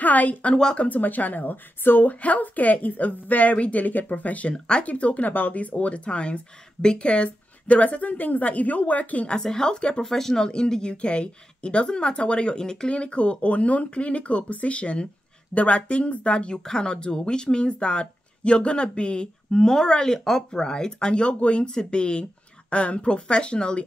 Hi and welcome to my channel. So healthcare is a very delicate profession. I keep talking about this all the times because there are certain things that if you're working as a healthcare professional in the UK, it doesn't matter whether you're in a clinical or non-clinical position, there are things that you cannot do, which means that you're going to be morally upright and you're going to be um, professionally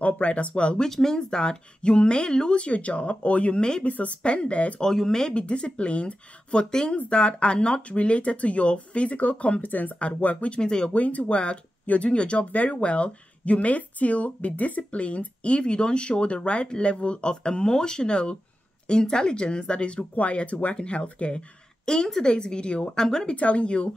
upright as well, which means that you may lose your job or you may be suspended or you may be disciplined for things that are not related to your physical competence at work, which means that you're going to work, you're doing your job very well. You may still be disciplined if you don't show the right level of emotional intelligence that is required to work in healthcare. In today's video, I'm going to be telling you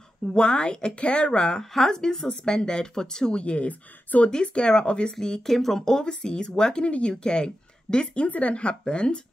why a carer has been suspended for two years. So this carer obviously came from overseas working in the UK. This incident happened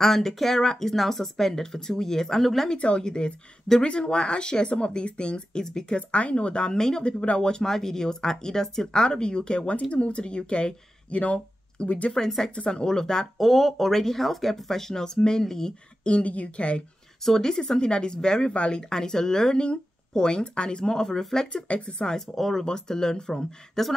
and the carer is now suspended for two years. And look, let me tell you this. The reason why I share some of these things is because I know that many of the people that watch my videos are either still out of the UK, wanting to move to the UK, you know, with different sectors and all of that, or already healthcare professionals, mainly in the UK. So this is something that is very valid and it's a learning point and it's more of a reflective exercise for all of us to learn from. That's what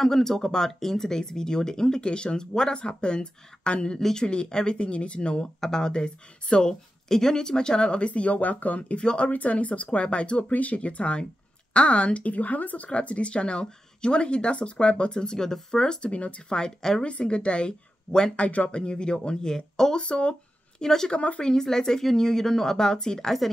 I'm going to talk about in today's video, the implications, what has happened, and literally everything you need to know about this. So if you're new to my channel, obviously you're welcome. If you're a returning subscriber, I do appreciate your time. And if you haven't subscribed to this channel, you want to hit that subscribe button so you're the first to be notified every single day when I drop a new video on here. Also, you know, check out my free newsletter if you're new, you don't know about it. I send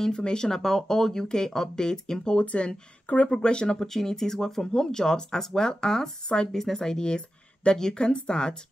information about all UK updates, important career progression opportunities, work from home jobs, as well as side business ideas that you can start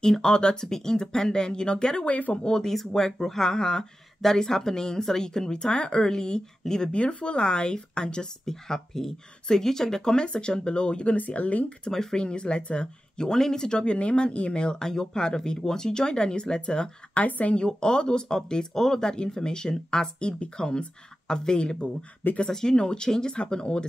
in order to be independent, you know, get away from all this work brouhaha that is happening so that you can retire early, live a beautiful life, and just be happy. So if you check the comment section below, you're going to see a link to my free newsletter. You only need to drop your name and email and you're part of it. Once you join that newsletter, I send you all those updates, all of that information as it becomes available because as you know changes happen all the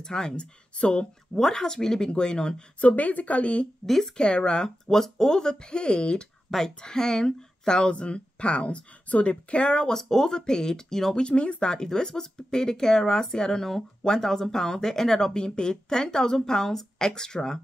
times so what has really been going on so basically this carer was overpaid by 10 thousand pounds. So the carer was overpaid, you know, which means that if they were supposed to pay the carer, say I don't know, one thousand pounds, they ended up being paid ten thousand pounds extra.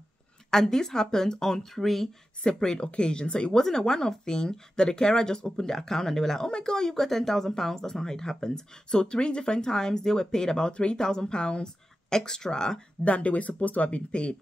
And this happened on three separate occasions. So it wasn't a one-off thing that the carer just opened the account and they were like, oh my God, you've got 10,000 pounds. That's not how it happens. So three different times they were paid about 3,000 pounds extra than they were supposed to have been paid.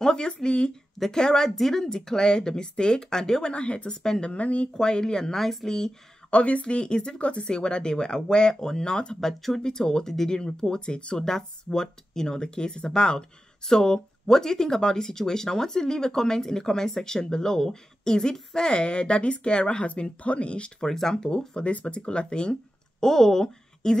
Obviously, the carer didn't declare the mistake and they went ahead to spend the money quietly and nicely. Obviously, it's difficult to say whether they were aware or not, but truth be told, they didn't report it. So that's what, you know, the case is about. So what do you think about this situation? I want to leave a comment in the comment section below. Is it fair that this carer has been punished, for example, for this particular thing? Or is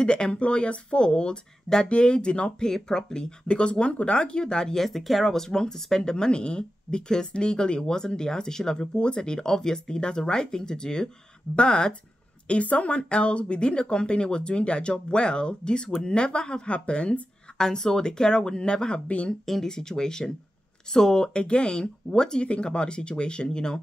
it the employer's fault that they did not pay properly? Because one could argue that, yes, the carer was wrong to spend the money because legally it wasn't theirs. They should have reported it. Obviously, that's the right thing to do. But if someone else within the company was doing their job well, this would never have happened. And so the carer would never have been in this situation. So again, what do you think about the situation? You know,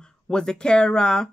was the carer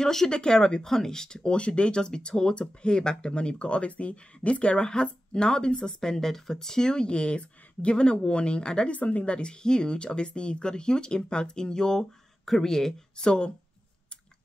you know, should the carer be punished or should they just be told to pay back the money? Because obviously this carer has now been suspended for two years, given a warning, and that is something that is huge. Obviously, it's got a huge impact in your career. So,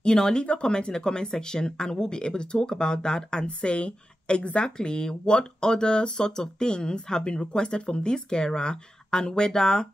you know, leave your comment in the comment section and we'll be able to talk about that and say exactly what other sorts of things have been requested from this carer and whether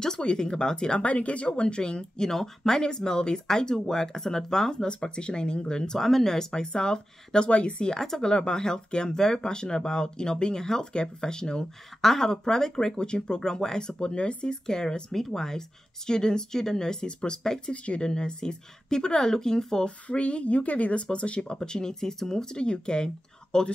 just what you think about it. And by the case you're wondering, you know, my name is Melvis. I do work as an advanced nurse practitioner in England. So I'm a nurse myself. That's why you see I talk a lot about healthcare. I'm very passionate about, you know, being a healthcare professional. I have a private career coaching program where I support nurses, carers, midwives, students, student nurses, prospective student nurses, people that are looking for free UK visa sponsorship opportunities to move to the UK or to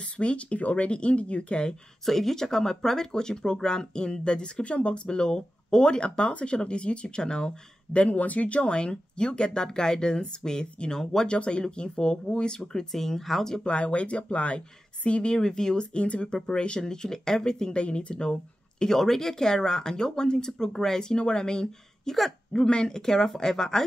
switch if you're already in the UK. So if you check out my private coaching program in the description box below or the about section of this YouTube channel, then once you join, you get that guidance with, you know, what jobs are you looking for, who is recruiting, how do you apply, where do you apply, CV reviews, interview preparation, literally everything that you need to know. If you're already a carer and you're wanting to progress, you know what I mean? You can't remain a carer forever. I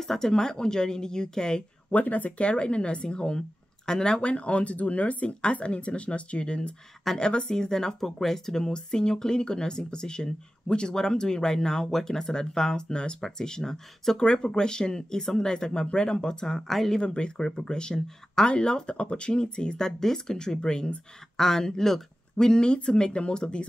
started my own journey in the UK working as a carer in a nursing home And then I went on to do nursing as an international student. And ever since then, I've progressed to the most senior clinical nursing position, which is what I'm doing right now, working as an advanced nurse practitioner. So career progression is something that is like my bread and butter. I live and breathe career progression. I love the opportunities that this country brings. And look, we need to make the most of these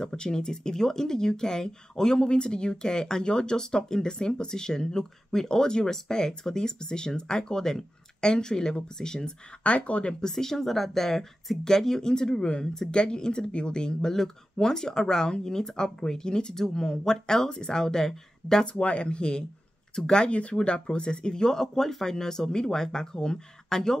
opportunities. If you're in the UK or you're moving to the UK and you're just stuck in the same position, look, with all due respect for these positions, I call them entry level positions. I call them positions that are there to get you into the room, to get you into the building. But look, once you're around, you need to upgrade, you need to do more. What else is out there? That's why I'm here to guide you through that process. If you're a qualified nurse or midwife back home and you're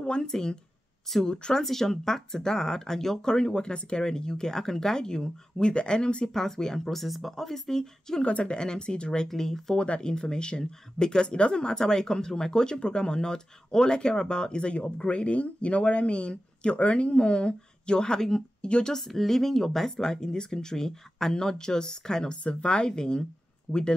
wanting to transition back to that and you're currently working as a carer in the UK, I can guide you with the NMC pathway and process. But obviously, you can contact the NMC directly for that information because it doesn't matter whether you come through my coaching program or not. All I care about is that you're upgrading. You know what I mean? You're earning more. You're having, you're just living your best life in this country and not just kind of surviving with the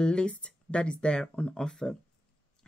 list that is there on offer.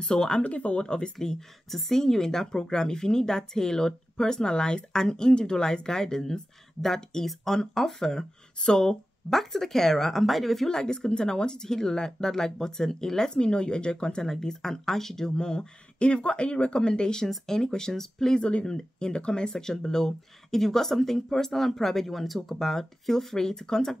So I'm looking forward, obviously, to seeing you in that program. If you need that tailored, personalized, and individualized guidance that is on offer. So back to the carer. And by the way, if you like this content, I want you to hit that like button. It lets me know you enjoy content like this and I should do more. If you've got any recommendations, any questions, please do leave them in the comment section below. If you've got something personal and private you want to talk about, feel free to contact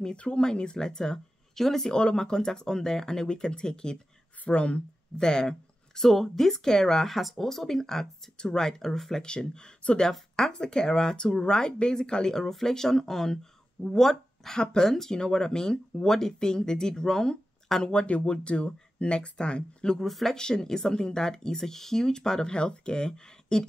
me through my newsletter. You're going to see all of my contacts on there and then we can take it from there. So this carer has also been asked to write a reflection. So they have asked the carer to write basically a reflection on what happened, you know what I mean, what they think they did wrong, and what they would do next time. Look, reflection is something that is a huge part of healthcare. It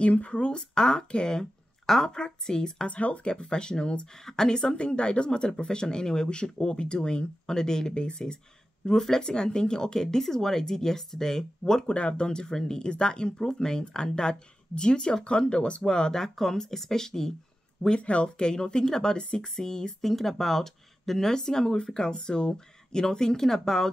improves our care, our practice as healthcare professionals, and it's something that it doesn't matter the profession anyway, we should all be doing on a daily basis reflecting and thinking, okay, this is what I did yesterday. What could I have done differently? Is that improvement and that duty of conduct as well that comes especially with healthcare, you know, thinking about the six C's, thinking about the Nursing and Midwifery Council, you know, thinking about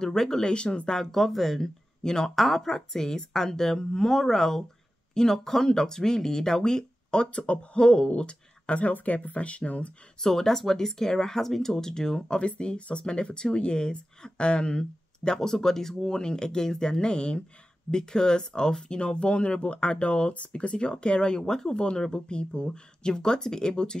the regulations that govern, you know, our practice and the moral, you know, conduct really that we ought to uphold as healthcare professionals. So that's what this carer has been told to do. Obviously, suspended for two years. Um, they've also got this warning against their name because of you know vulnerable adults. Because if you're a carer, you're working with vulnerable people. You've got to be able to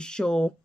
show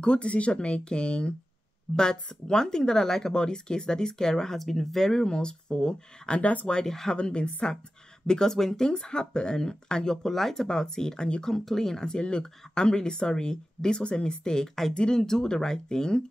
good decision making. But one thing that I like about this case that this carer has been very remorseful, and that's why they haven't been sacked because when things happen and you're polite about it and you come clean and say, look, I'm really sorry. This was a mistake. I didn't do the right thing.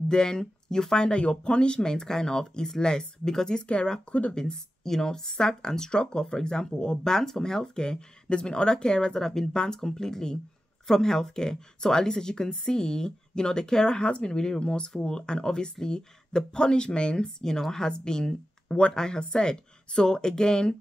Then you find that your punishment kind of is less because this carer could have been, you know, sacked and struck off, for example, or banned from healthcare. There's been other carers that have been banned completely from healthcare. So at least as you can see, you know, the carer has been really remorseful and obviously the punishment, you know, has been what I have said. So again,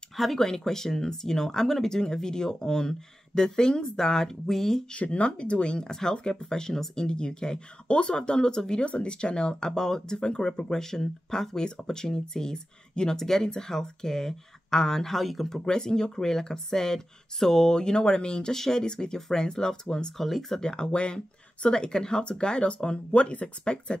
have you got any questions? You know i'm going to be doing a video on the things that we should not be doing as healthcare professionals in the uk also i've done lots of videos on this channel about different career progression pathways opportunities you know to get into healthcare and how you can progress in your career like i've said. So you know what i mean? Just share this with your friends loved ones colleagues so they're aware so that it can help to guide us on what is expected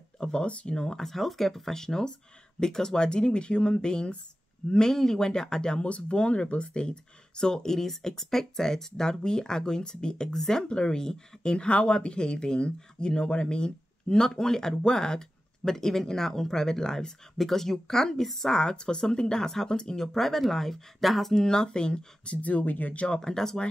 of us you know as healthcare professionals because we're dealing with human beings mainly when they're at their most vulnerable state. So it is expected that we are going to be exemplary in how we're behaving, you know what I mean? Not only at work, but even in our own private lives. Because you can't be sacked for something that has happened in your private life that has nothing to do with your job. And that's why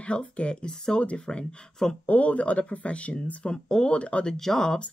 healthcare is so different from all the other professions, from all the other jobs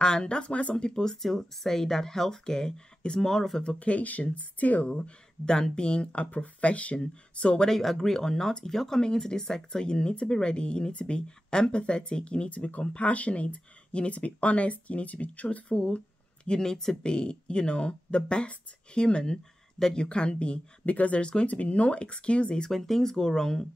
and that's why some people still say that healthcare is more of a vocation still than being a profession. So whether you agree or not, if you're coming into this sector, you need to be ready. You need to be empathetic. You need to be compassionate. You need to be honest. You need to be truthful. You need to be, you know, the best human that you can be because there's going to be no excuses when things go wrong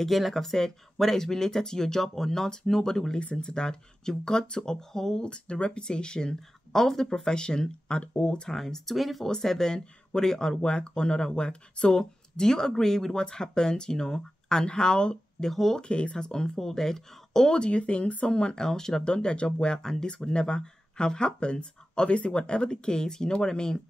Again, like I've said, whether it's related to your job or not, nobody will listen to that. You've got to uphold the reputation of the profession at all times, 24 7, whether you're at work or not at work. So, do you agree with what's happened, you know, and how the whole case has unfolded? Or do you think someone else should have done their job well and this would never have happened? Obviously, whatever the case, you know what I mean.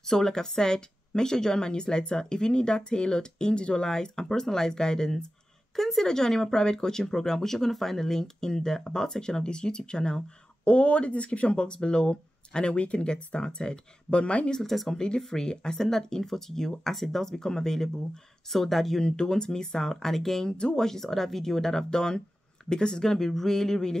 So, like I've said, make sure you join my newsletter. If you need that tailored, individualized, and personalized guidance, consider joining my private coaching program, which you're going to find the link in the About section of this YouTube channel or the description box below and then we can get started. But my newsletter is completely free. I send that info to you as it does become available so that you don't miss out. And again, do watch this other video that I've done because it's going to be really, really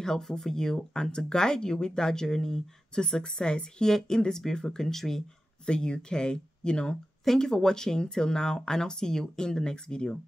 helpful for you and to guide you with that journey to success here in this beautiful country, the UK. You know, thank you for watching till now and I'll see you in the next video.